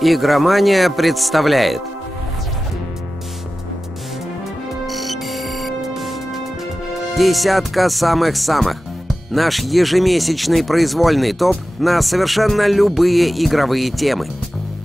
Игромания представляет. Десятка самых-самых. Наш ежемесячный произвольный топ на совершенно любые игровые темы.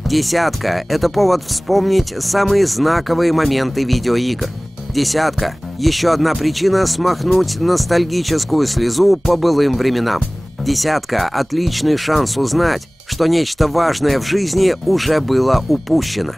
Десятка — это повод вспомнить самые знаковые моменты видеоигр. Десятка — еще одна причина смахнуть ностальгическую слезу по былым временам Десятка — отличный шанс узнать, что нечто важное в жизни уже было упущено.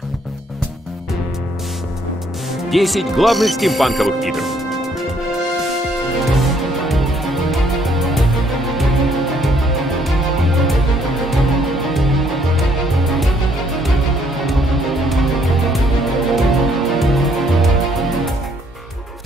10 главных стимпанковых игр.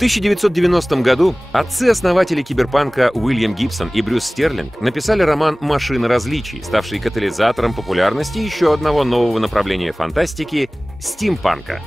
1990 году отцы-основатели киберпанка Уильям Гибсон и Брюс Стерлинг написали роман «Машина различий», ставший катализатором популярности еще одного нового направления фантастики — стимпанка.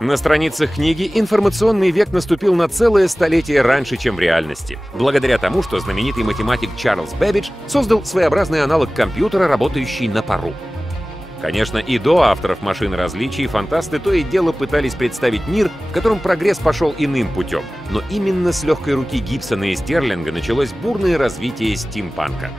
На страницах книги информационный век наступил на целое столетие раньше, чем в реальности, благодаря тому, что знаменитый математик Чарльз Бэббидж создал своеобразный аналог компьютера, работающий на пару. Конечно, и до авторов «Машины различий» фантасты то и дело пытались представить мир, в котором прогресс пошел иным путем. Но именно с легкой руки Гибсона и Стерлинга началось бурное развитие стимпанка.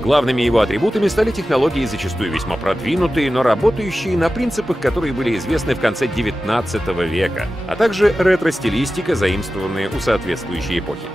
Главными его атрибутами стали технологии, зачастую весьма продвинутые, но работающие на принципах, которые были известны в конце 19 века, а также ретро-стилистика, заимствованная у соответствующей эпохи.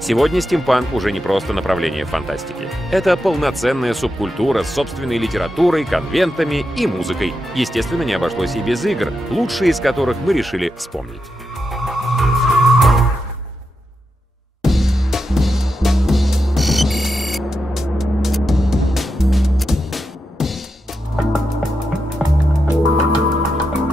Сегодня стимпанк уже не просто направление фантастики. Это полноценная субкультура с собственной литературой, конвентами и музыкой. Естественно, не обошлось и без игр, лучшие из которых мы решили вспомнить.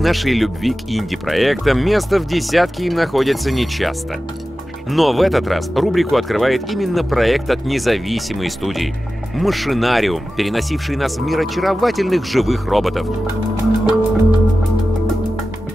Нашей любви к инди-проектам место в десятке им находится нечасто. Но в этот раз рубрику открывает именно проект от независимой студии. Машинариум, переносивший нас в мир очаровательных живых роботов.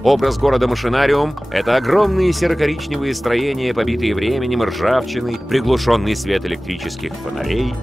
Образ города Машинариум — это огромные серо-коричневые строения, побитые временем ржавчиной, приглушенный свет электрических фонарей,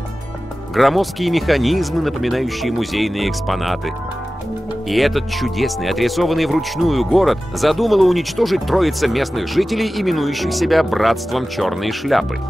громоздкие механизмы, напоминающие музейные экспонаты — и этот чудесный, отрисованный вручную город задумала уничтожить троица местных жителей, именующих себя Братством Черной Шляпы.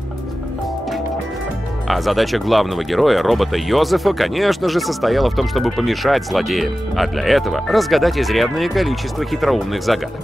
А задача главного героя, робота Йозефа, конечно же, состояла в том, чтобы помешать злодеям, а для этого разгадать изрядное количество хитроумных загадок.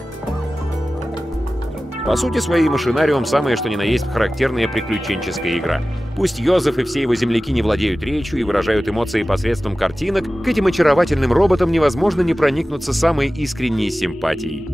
По сути своей, машинариум самое что ни на есть характерная приключенческая игра. Пусть Йозеф и все его земляки не владеют речью и выражают эмоции посредством картинок, к этим очаровательным роботам невозможно не проникнуться самой искренней симпатией.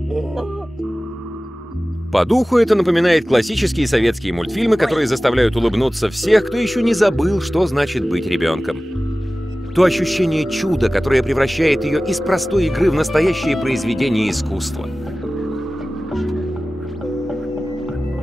По духу это напоминает классические советские мультфильмы, которые заставляют улыбнуться всех, кто еще не забыл, что значит быть ребенком. То ощущение чуда, которое превращает ее из простой игры в настоящее произведение искусства —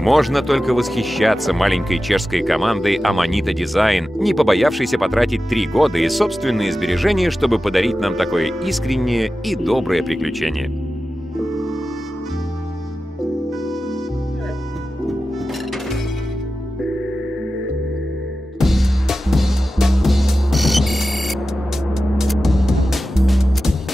Можно только восхищаться маленькой чешской командой Аманита Дизайн, не побоявшейся потратить три года и собственные сбережения, чтобы подарить нам такое искреннее и доброе приключение.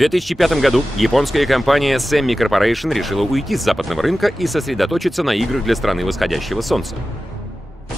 2005 году японская компания Semi Corporation решила уйти с западного рынка и сосредоточиться на играх для страны восходящего солнца.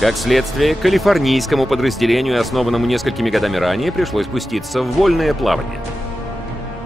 Как следствие, калифорнийскому подразделению, основанному несколькими годами ранее, пришлось спуститься в вольное плавание.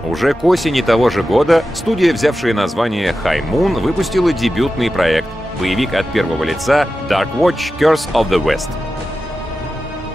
Уже к осени того же года студия, взявшая название High Moon, выпустила дебютный проект — боевик от первого лица Dark Watch Curse of the West —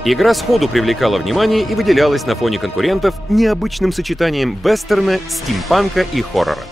Игра сходу привлекала внимание и выделялась на фоне конкурентов необычным сочетанием вестерна, стимпанка и хоррора.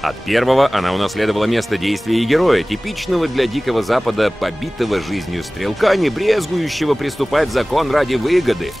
От первого она унаследовала место действия и героя, типичного для Дикого Запада, побитого жизнью стрелка, не брезгующего приступать закон ради выгоды.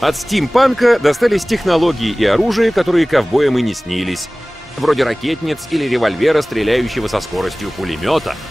От стимпанка достались технологии и оружие, которые ковбоям и не снились, вроде ракетниц или револьвера, стреляющего со скоростью пулемета —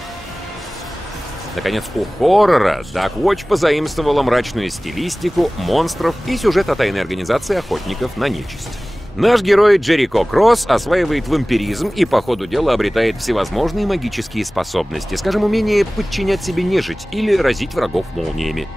Наконец, у хоррора Dark Watch позаимствовала мрачную стилистику, монстров и сюжет о тайной организации охотников на нечисть. Наш герой Джерико Кросс осваивает вампиризм и по ходу дела обретает всевозможные магические способности, скажем, умение подчинять себе нежить или разить врагов молниями.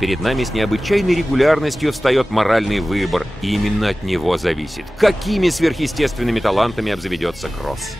Перед нами с необычайной регулярностью встает моральный выбор, и именно от него зависит, какими сверхъестественными талантами обзаведется Кросс.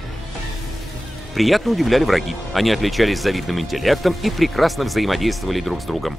Приятно удивляли враги. Они отличались завидным интеллектом и прекрасно взаимодействовали друг с другом.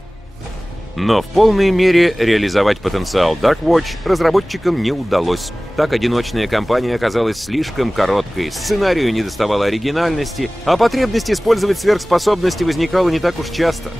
Но в полной мере реализовать потенциал Dark Watch разработчикам не удалось. Так одиночная кампания оказалась слишком короткой, сценарию не доставало оригинальности, а потребность использовать сверхспособности возникала не так уж часто.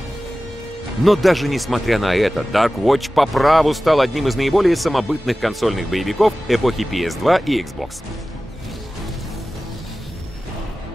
Но даже несмотря на это, Dark Watch по праву стал одним из наиболее самобытных консольных боевиков эпохи PS2 и Xbox.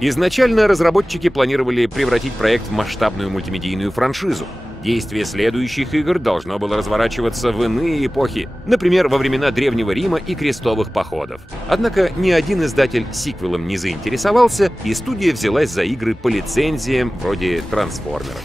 Изначально разработчики планировали превратить проект в масштабную мультимедийную франшизу. Действие следующих игр должно было разворачиваться в иные эпохи, например, во времена Древнего Рима и крестовых походов. Однако ни один издатель сиквелом не заинтересовался, и студия взялась за игры по лицензиям вроде «Трансформеров».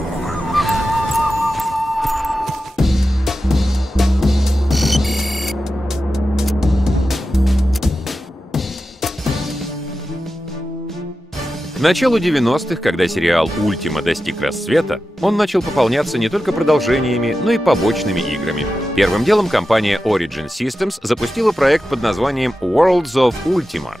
К началу 90-х, когда сериал «Ультима» достиг расцвета, он начал пополняться не только продолжениями, но и побочными играми. Первым делом компания Origin Systems запустила проект под названием Worlds of Ultima.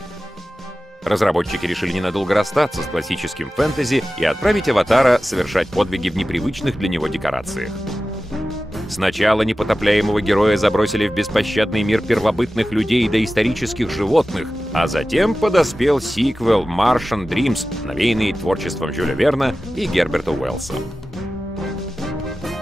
Разработчики решили ненадолго расстаться с классическим фэнтези и отправить Аватара совершать подвиги в непривычных для него декорациях. Сначала непотопляемого героя забросили в беспощадный мир первобытных людей и доисторических животных, а затем подоспел сиквел «Martian Dreams», навеянный творчеством Жюля Верна и Герберта Уэллса.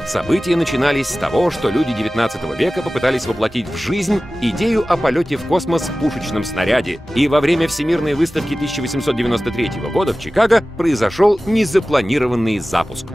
События начинались с того, что люди 19 века попытались воплотить в жизнь идею о полете в космос в пушечном снаряде, и во время Всемирной выставки 1893 года в Чикаго произошел незапланированный запуск.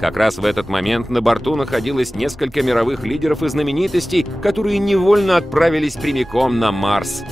Как раз в этот момент на борту находилось несколько мировых лидеров и знаменитостей, которые невольно отправились прямиком на Марс.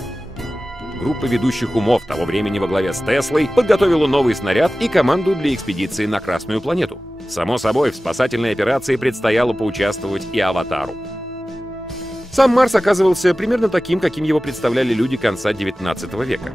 Группа ведущих умов того времени во главе с Теслой подготовила новый снаряд и команду для экспедиции на Красную планету. Само собой, в спасательной операции предстояло поучаствовать и Аватару. Сам Марс оказывался примерно таким, каким его представляли люди конца 19 века.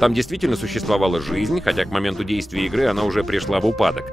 Там действительно существовала жизнь, хотя к моменту действия игры она уже пришла в упадок.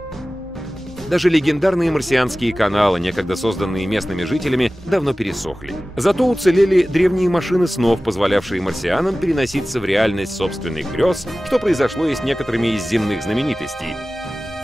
Даже легендарные марсианские каналы, некогда созданные местными жителями, давно пересохли. Зато уцелели древние машины снов, позволявшие марсианам переноситься в реальность собственных грез, что произошло и с некоторыми из земных знаменитостей.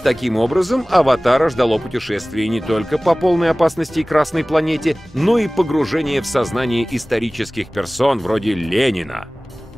Таким образом, Аватара ждало путешествие не только по полной опасности Красной планете, но и погружение в сознание исторических персон вроде Ленина.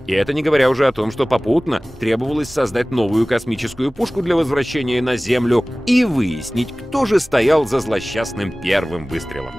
И это не говоря уже о том, что попутно требовалось создать новую космическую пушку для возвращения на Землю и выяснить, кто же стоял за злосчастным первым выстрелом.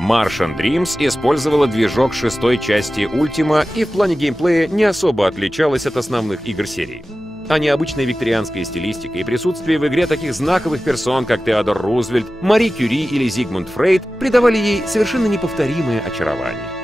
Martian Dreams использовала движок шестой части Ultima и в плане геймплея не особо отличалась от основных игр серии. А необычная викторианская стилистика и присутствие в игре таких знаковых персон, как Теодор Рузвельт, Мари Кюри или Зигмунд Фрейд, придавали ей совершенно неповторимое очарование.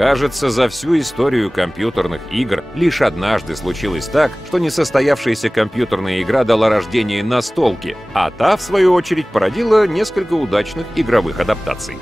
Кажется, за всю историю компьютерных игр лишь однажды случилось так, что несостоявшаяся компьютерная игра дала рождение настолке, а та, в свою очередь, породила несколько удачных игровых адаптаций.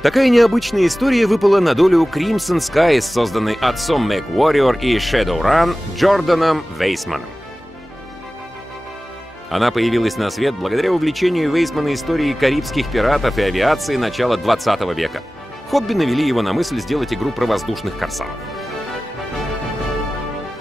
Такая необычная история выпала на долю Crimson Skies, созданной отцом MacWarrior и Shadowrun Джорданом Вейсманом. Она появилась на свет благодаря увлечению Вейсмана историей карибских пиратов и авиации начала 20 века. Хобби навели его на мысль сделать игру про воздушных корсаров.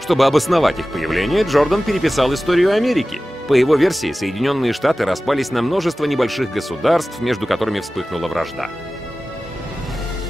Чтобы обосновать их появление, Джордан переписал историю Америки. По его версии, Соединенные Штаты распались на множество небольших государств, между которыми вспыхнула вражда.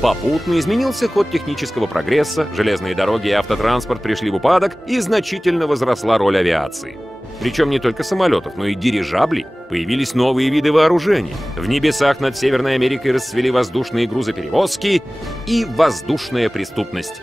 Попутно изменился ход технического прогресса, железные дороги и автотранспорт пришли в упадок, и значительно возросла роль авиации. Причем не только самолетов, но и дирижаблей. Появились новые виды вооружений. В небесах над Северной Америкой расцвели воздушные грузоперевозки и воздушная преступность.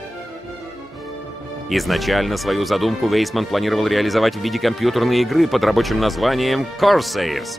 Изначально свою задумку Вейсман планировал реализовать в виде компьютерной игры под рабочим названием Corsairs.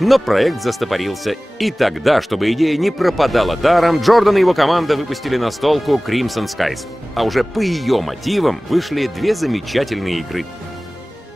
Но проект застопорился, и тогда, чтобы идея не пропадала даром, Джордан и его команда выпустили на столку Crimson Skies. А уже по ее мотивам вышли две замечательные игры.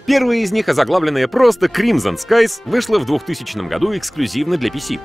Первая из них, озаглавленная просто Crimson Skies, вышла в 2000 году эксклюзивно для PC.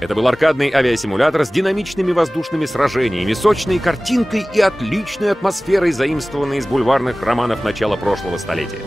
Это был аркадный авиасимулятор с динамичными воздушными сражениями, сочной картинкой и отличной атмосферой, заимствованной из бульварных романов начала прошлого столетия.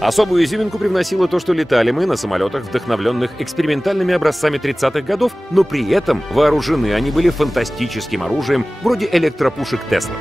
Особую изюминку привносило то, что летали мы на самолетах, вдохновленных экспериментальными образцами 30-х годов, но при этом вооружены они были фантастическим оружием вроде электропушек Тесла.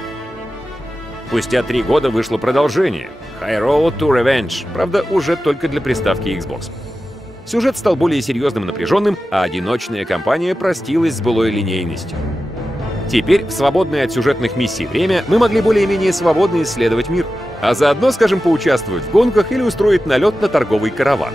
Спустя три года вышло продолжение — High Road to Revenge, правда, уже только для приставки Xbox. Сюжет стал более серьезным и напряженным, а одиночная кампания простилась с былой линейностью. Теперь, в свободное от сюжетных миссий время, мы могли более-менее свободно исследовать мир, а заодно, скажем, поучаствовать в гонках или устроить налет на торговый караван.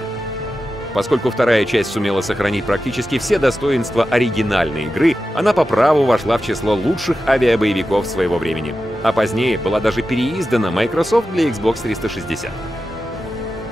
Поскольку вторая часть сумела сохранить практически все достоинства оригинальной игры, она по праву вошла в число лучших авиабоевиков своего времени, а позднее была даже переиздана Microsoft для Xbox 360.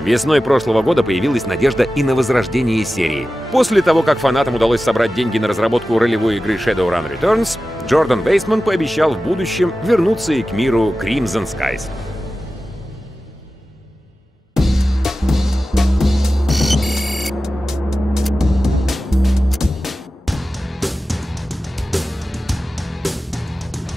Весной прошлого года появилась надежда и на возрождение серии. После того, как фанатам удалось собрать деньги на разработку ролевой игры Shadowrun Returns, Джордан Бейсман пообещал в будущем вернуться и к миру Crimson Skies.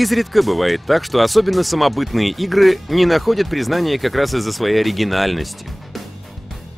Изредка бывает так, что особенно самобытные игры не находят признания как раз из-за своей оригинальности.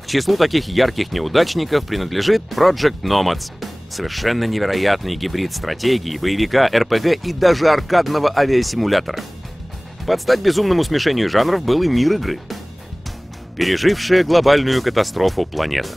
К числу таких ярких неудачников принадлежит Project Nomads. Совершенно невероятный гибрид стратегии, боевика, РПГ и даже аркадного авиасимулятора. Под стать безумному смешению жанров был и мир игры. Пережившая глобальную катастрофу планета.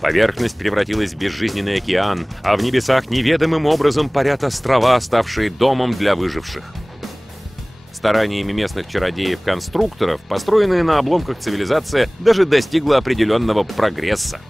Поверхность превратилась в безжизненный океан, а в небесах неведомым образом парят острова, ставшие домом для выживших. Стараниями местных чародеев-конструкторов, построенная на обломках цивилизация даже достигла определенного прогресса.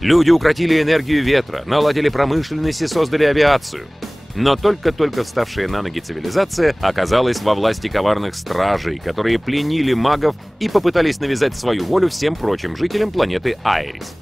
Люди укротили энергию ветра, наладили промышленность и создали авиацию. Но только-только вставшая на ноги цивилизация оказалась во власти коварных стражей, которые пленили магов и попытались навязать свою волю всем прочим жителям планеты Айрис.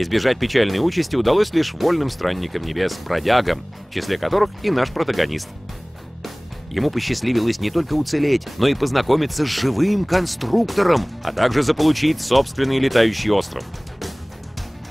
Избежать печальной участи удалось лишь вольным странникам небес, бродягам, в числе которых и наш протагонист. Ему посчастливилось не только уцелеть, но и познакомиться с живым конструктором, а также заполучить собственный летающий остров.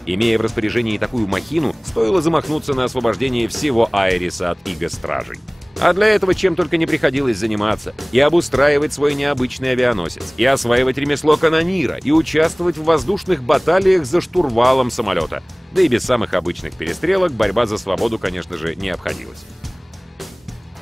Имея в распоряжении такую махину, стоило замахнуться на освобождение всего Айриса от иго-стражей. А для этого чем только не приходилось заниматься. И обустраивать свой необычный авианосец, и осваивать ремесло канонира, и участвовать в воздушных баталиях за штурвалом самолета. Да и без самых обычных перестрелок борьба за свободу, конечно же, не обходилась.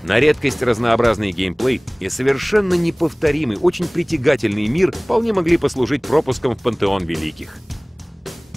На редкость разнообразный геймплей и совершенно неповторимый, очень притягательный мир вполне могли послужить пропуском в пантеон великих.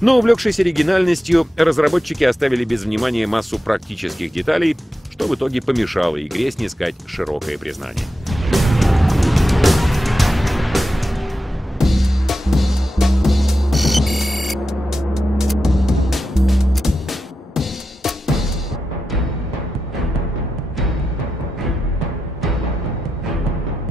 Но увлекшись оригинальностью, разработчики оставили без внимания массу практических деталей, что в итоге помешало игре снискать широкое признание.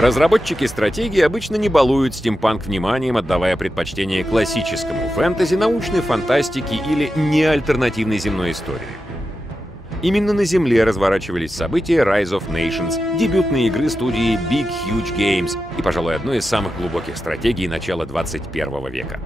Разработчики стратегии обычно не балуют стимпанк вниманием, отдавая предпочтение классическому фэнтези, научной фантастике или неальтернативной земной истории. Именно на Земле разворачивались события Rise of Nations, дебютной игры студии Big Huge Games и, пожалуй, одной из самых глубоких стратегий начала 21 века.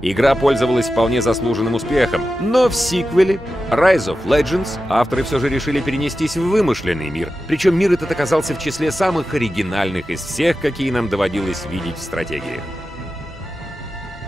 Игра пользовалась вполне заслуженным успехом, но в сиквеле Rise of Legends авторы все же решили перенестись в вымышленный мир. Причем мир этот оказался в числе самых оригинальных из всех, какие нам доводилось видеть в стратегии.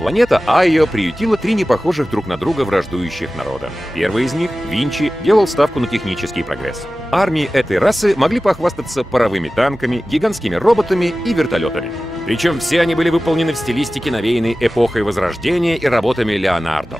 Планета Айо приютила три непохожих друг на друга враждующих народа. Первый из них, Винчи, делал ставку на технический прогресс. Армии этой расы могли похвастаться паровыми танками, гигантскими роботами и вертолетами. Причем все они были выполнены в стилистике, навеянной эпохой Возрождения и работами Леонардо.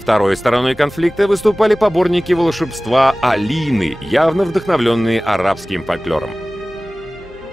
Второй стороной конфликта выступали поборники волшебства Алины, явно вдохновленные арабским фольклором.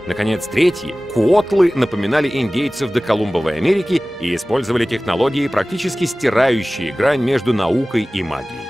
Наконец, третьи, куотлы, напоминали индейцев до Колумбовой Америки и использовали технологии, практически стирающие грань между наукой и магией.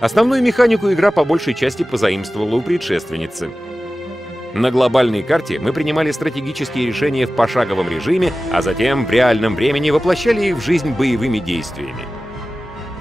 Основную механику игра по большей части позаимствовала у предшественницы. На глобальной карте мы принимали стратегические решения в пошаговом режиме, а затем в реальном времени воплощали их в жизнь боевыми действиями.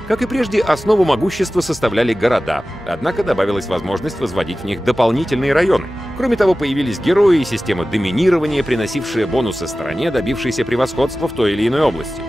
Как и прежде, основу могущества составляли города, однако добавилась возможность возводить в них дополнительные районы. Кроме того, появились герои и система доминирования, приносившие бонусы стране, добившейся превосходства в той или иной области.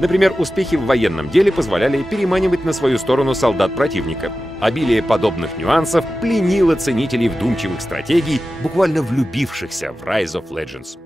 Например, успехи в военном деле позволяли переманивать на свою сторону солдат противника. Обилие подобных нюансов пленило ценителей вдумчивых стратегий, буквально влюбившихся в Rise of Legends.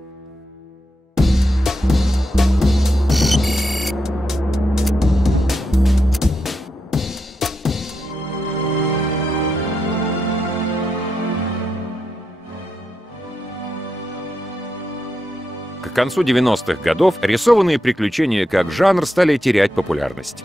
К концу 90-х годов рисованные приключения как жанр стали терять популярность.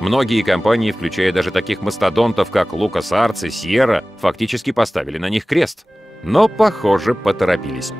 Многие компании, включая даже таких мастодонтов, как LucasArts и Sierra, фактически поставили на них крест. Но, похоже, поторопились.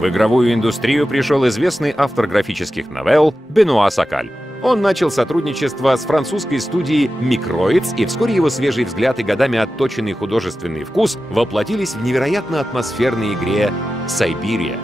В игровую индустрию пришел известный автор графических новелл Бенуа Сакаль. Он начал сотрудничество с французской студией Microids, и вскоре его свежий взгляд и годами отточенный художественный вкус воплотились в невероятно атмосферной игре «Сайбирия».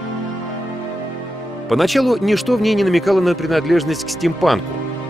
Поначалу ничто в ней не намекало на принадлежность к стимпанку.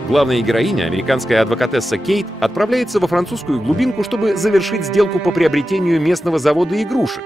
Главная героиня, американская адвокатесса Кейт, отправляется во французскую глубинку, чтобы завершить сделку по приобретению местного завода игрушек.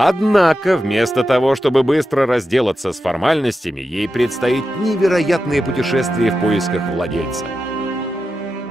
Однако, вместо того, чтобы быстро разделаться с формальностями, ей предстоит невероятное путешествие в поисках владельца.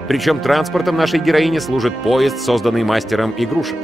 Причем транспортом нашей героини служит поезд, созданный мастером игрушек.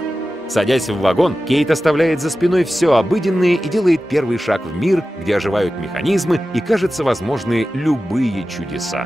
Садясь в вагон, Кейт оставляет за спиной все обыденное и делает первый шаг в мир, где оживают механизмы и, кажется, возможны любые чудеса.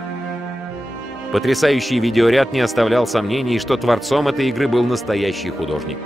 Потрясающий видеоряд не оставлял сомнений, что творцом этой игры был настоящий художник.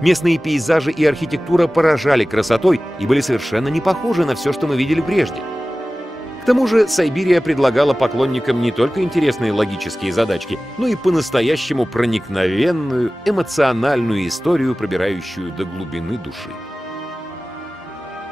Местные пейзажи и архитектура поражали красотой и были совершенно не похожи на все, что мы видели прежде. К тому же Сайбирия предлагала поклонникам не только интересные логические задачки, но и по-настоящему проникновенную, эмоциональную историю, пробирающую до глубины души.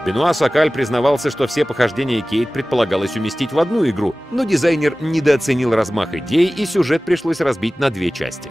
Бенуа Сакаль признавался, что все похождения Кейт предполагалось уместить в одну игру, но дизайнер недооценил размах идей, и сюжет пришлось разбить на две части.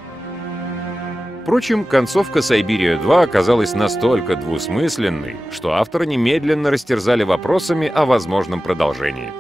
Впрочем, концовка «Сайбирия 2» оказалась настолько двусмысленной, что автора немедленно растерзали вопросами о возможном продолжении.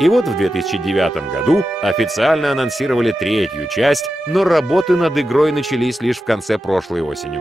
И вот в 2009 году официально анонсировали третью часть, но работы над игрой начались лишь в конце прошлой осени.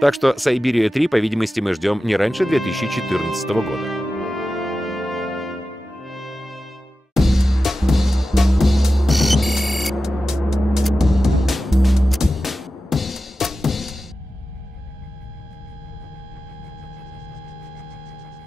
Так что «Сайбирия 3», по видимости, мы ждем не раньше 2014 года.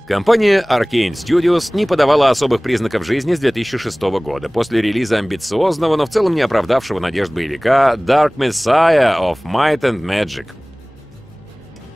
Компания Arcane Studios не подавала особых признаков жизни с 2006 года, после релиза амбициозного, но в целом не оправдавшего надежд боевика Dark Messiah of Might and Magic.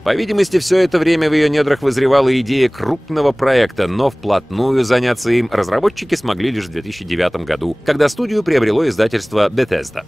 По видимости, все это время в ее недрах вызревала идея крупного проекта, но вплотную заняться им разработчики смогли лишь в 2009 году, когда студию приобрело издательство Bethesda.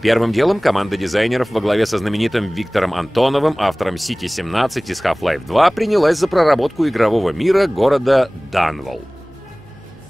Первым делом команда дизайнеров во главе со знаменитым Виктором Антоновым, автором City 17 из Half-Life 2, принялась за проработку игрового мира города Данволл.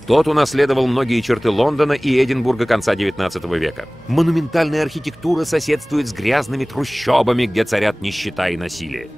Тот унаследовал многие черты Лондона и Эдинбурга конца 19 века. Монументальная архитектура соседствует с грязными трущобами, где царят нищета и насилие.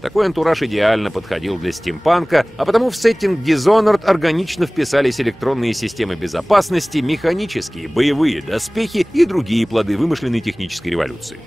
Такой антураж идеально подходил для стимпанка, а потому в сеттинг Dishonored органично вписались электронные системы безопасности, механические, боевые доспехи и другие плоды вымышленной технической революции.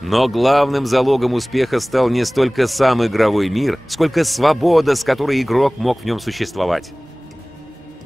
Но главным залогом успеха стал не столько сам игровой мир, сколько свобода, с которой игрок мог в нем существовать.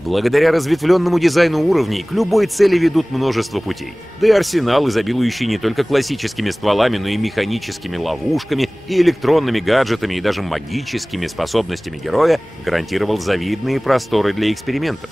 Благодаря разветвленному дизайну уровней к любой цели ведут множество путей. Да и арсенал, изобилующий не только классическими стволами, но и механическими ловушками, и электронными гаджетами, и даже магическими способностями героя, гарантировал завидные просторы для экспериментов.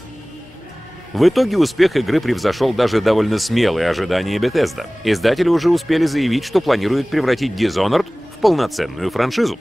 В итоге успех игры превзошел даже довольно смелые ожидания Bethesda. Издатели уже успели заявить, что планируют превратить Dishonored в полноценную франшизу.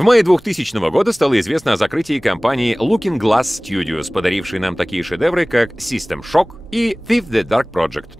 В мае 2000 года стало известно о закрытии компании Looking Glass Studios, подарившей нам такие шедевры, как System Shock и Thief the Dark Project.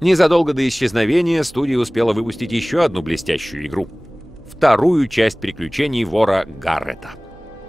Незадолго до исчезновения студия успела выпустить еще одну блестящую игру. Вторую часть приключений вора Гаррета.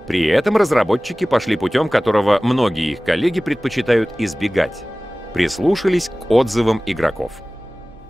При этом разработчики пошли путем, которого многие их коллеги предпочитают избегать. Прислушались к отзывам игроков.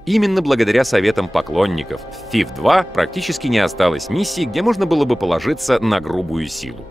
Именно благодаря советам поклонников в FIF 2 практически не осталось миссий, где можно было бы положиться на грубую силу.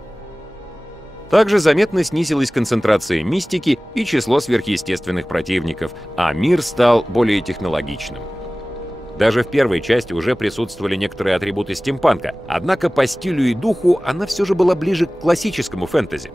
Также заметно снизилась концентрация мистики и число сверхъестественных противников, а мир стал более технологичным. Даже в первой части уже присутствовали некоторые атрибуты стимпанка, однако по стилю и духу она все же была ближе к классическому фэнтези.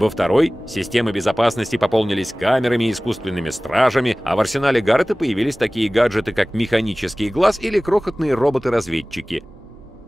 Во второй системы безопасности пополнились камерами и искусственными стражами, а в арсенале Гаррета появились такие гаджеты, как механический глаз или крохотные роботы-разведчики.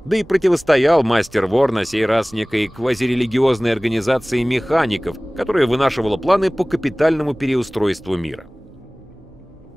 Да и противостоял мастер Вор на сей раз некой квазирелигиозной организации механиков, которая вынашивала планы по капитальному переустройству мира.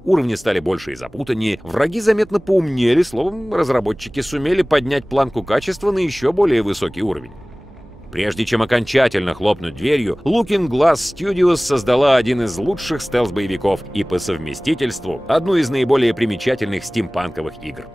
Уровни стали больше и запутаннее, враги заметно поумнели, словом, разработчики сумели поднять планку качества на еще более высокий уровень. Прежде чем окончательно хлопнуть дверью, Looking Glass Studios создала один из лучших стелс-боевиков и по совместительству одну из наиболее примечательных стимпанковых игр.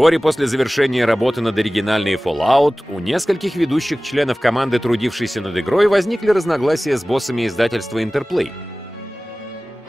Вскоре после завершения работы над оригинальной Fallout у нескольких ведущих членов команды, трудившейся над игрой, возникли разногласия с боссами издательства Interplay.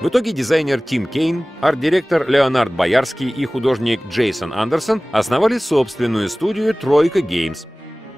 В итоге дизайнер Тим Кейн, арт-директор Леонард Боярский и художник Джейсон Андерсон основали собственную студию Тройка Games.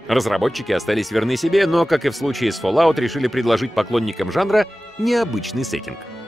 Разработчики остались верны себе, но, как и в случае с Fallout, решили предложить поклонникам жанра необычный сеттинг —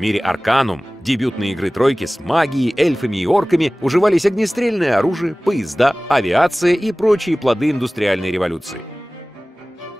мире Арканум, дебютной игры тройки с магией, эльфами и орками, уживались огнестрельное оружие, поезда, авиация и прочие плоды индустриальной революции.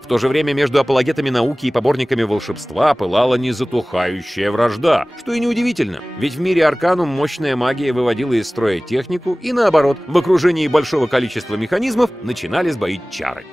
В то же время между апологетами науки и поборниками волшебства пылала незатухающая вражда, что и неудивительно, ведь в мире Арканум мощная магия выводила из строя технику, и наоборот, в окружении большого количества механизмов начинали сбоить чары.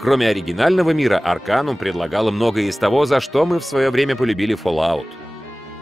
Кроме оригинального мира, Арканум предлагала многое из того, за что мы в свое время полюбили Fallout.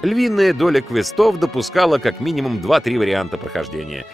Львиная доля квестов допускала как минимум 2-3 варианта прохождения.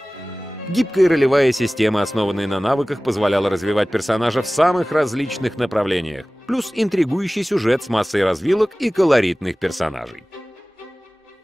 Гибкая ролевая система, основанная на навыках, позволяла развивать персонажа в самых различных направлениях, плюс интригующий сюжет с массой развилок и колоритных персонажей.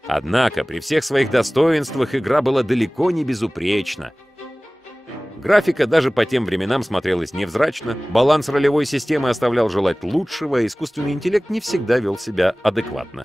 Однако, при всех своих достоинствах игра была далеко не безупречна, Графика даже по тем временам смотрелась невзрачно, баланс ролевой системы оставлял желать лучшего, а искусственный интеллект не всегда вел себя адекватно.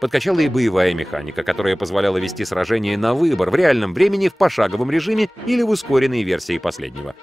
Подкачала и боевая механика, которая позволяла вести сражения на выбор в реальном времени в пошаговом режиме или в ускоренной версии последнего.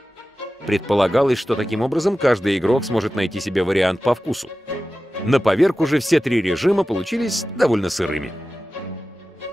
Предполагалось, что таким образом каждый игрок сможет найти себе вариант по вкусу. На поверку же все три режима получились довольно сырыми.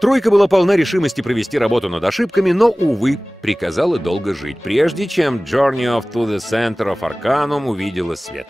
Тройка была полна решимости провести работу над ошибками, но, увы, приказала долго жить, прежде чем Journey of to the Center of Arcanum увидела свет.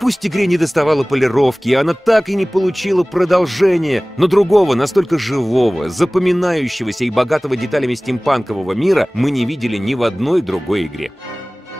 Пусть игре не доставала полировки, и она так и не получила продолжения, но другого, настолько живого, запоминающегося и богатого деталями стимпанкового мира мы не видели ни в одной другой игре.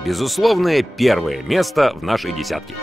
Безусловное первое место в нашей десятке.